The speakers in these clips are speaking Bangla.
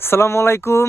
আসসালামু আলাইকুম।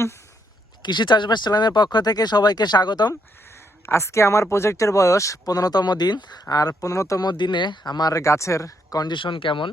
কৃষি চাষবাস চ্যানেলের পক্ষ থেকে সবাইকে স্বাগতম। আজকে আমার প্রজেক্টের বয়স পনেরোতম দিন, আর পনেরোতম দিনে আমার গাছের কন্ডিশন কেমন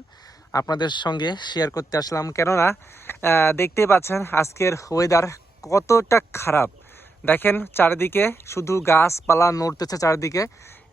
আপনাদের সঙ্গে শেয়ার করতে আসলাম। কেননা দেখতেই পাচ্ছেন আজকের ওয়েদার কতটা খারাপ। দেখেন চারিদিকে শুধু গাছপালা নড়তেছে চারিদিকে।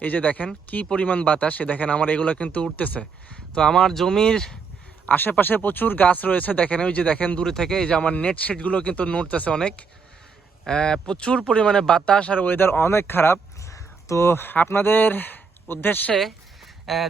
এই যে দেখেন কি পরিমাণ বাতাস দেখেন আমার এগুলো কিন্তু উঠতেছে। তো আমার জমির আশেপাশে প্রচুর গাছ রয়েছে। দেখেন, ওই যে দেখেন দূরে থেকে, এই যে আমার নেট শেডগুলো কিন্তু নড়তেছে অনেক। প্রচুর পরিমাণে বাতাস আর ওয়েদার অনেক খারাপ। তো আপনাদের উদ্দেশ্যে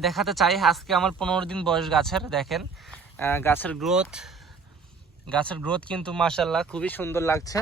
দেখাতে চাই আজকে আমার পনেরো দিন বয়স গাছের, দেখেন। গাছের গ্রোথ গাছের গ্রোথ কিন্তু মাসাল্লাহ খুবই সুন্দর লাগছে।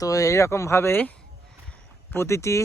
তো এইরকমভাবেই প্রতিটি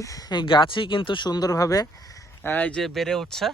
গাছই কিন্তু সুন্দরভাবে এই যে বেড়ে উঠছে।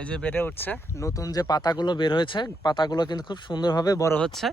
এই যে বেড়ে উঠছে, নতুন যে পাতাগুলো বের হয়েছে, পাতাগুলো কিন্তু খুব সুন্দরভাবে বড় হচ্ছে।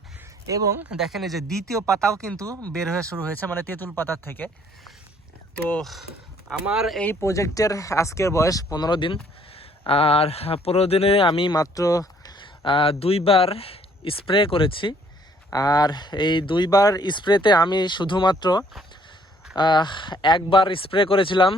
এবং দেখেন এই যে দ্বিতীয় পাতাও কিন্তু বের হয়ে শুরু হয়েছে মানে তেঁতুল পাতার থেকে। তো আমার এই প্রজেক্টের আজকের বয়স পনেরো দিন। আর পনেরো দিনে আমি মাত্র দুইবার স্প্রে করেছি। আর এই দুইবার স্প্রেতে আমি শুধুমাত্র একবার স্প্রে করেছিলাম।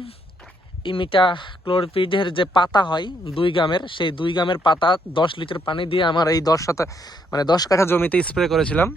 ইমিটা ক্লোরপিডের যে পাতা হয় দুই গ্রামের, সেই দুই গ্রামের পাতা দশ লিটার পানি দিয়ে আমার এই দশ শতা মানে দশ কাঠা জমিতে স্প্রে করেছিলাম।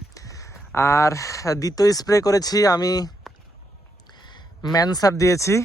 আর দ্বিতীয় স্প্রে করেছি আমি ম্যানসার দিয়েছি।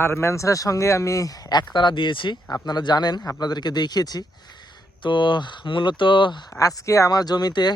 আর ম্যানসারের সঙ্গে আমি একতারা দিয়েছি, আপনারা জানেন, আপনাদেরকে দেখিয়েছি। তো মূলত আজকে আমার জমিতে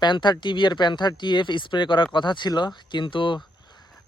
প্যান্থার টিভি আর প্যান্থার টিএফ স্প্রে করার কথা ছিল, কিন্তু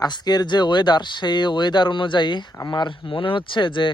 আজকের যে ওয়েদার সেই ওয়েদার অনুযায়ী আমার মনে হচ্ছে যে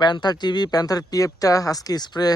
প্যান্থার টিভি প্যান্থার পিএফটা আজকে স্প্রে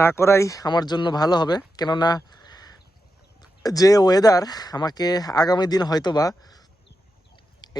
না করাই আমার জন্য ভালো হবে। কেননা যে ওয়েদার আমাকে আগামী দিন হয়তোবা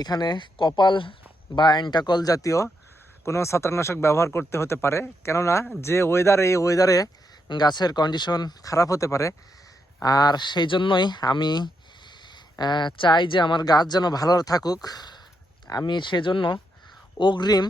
এখানে কপাল বা অ্যান্টাকল জাতীয় কোনো ছত্রাকনাশক ব্যবহার করতে হতে পারে। কেননা যে ওয়েদার এই ওয়েদারে গাছের কন্ডিশন খারাপ হতে পারে। আর সেই জন্যই আমি চাই যে আমার গাছ যেন ভালো থাকুক। আমি সেজন্য অগ্রিম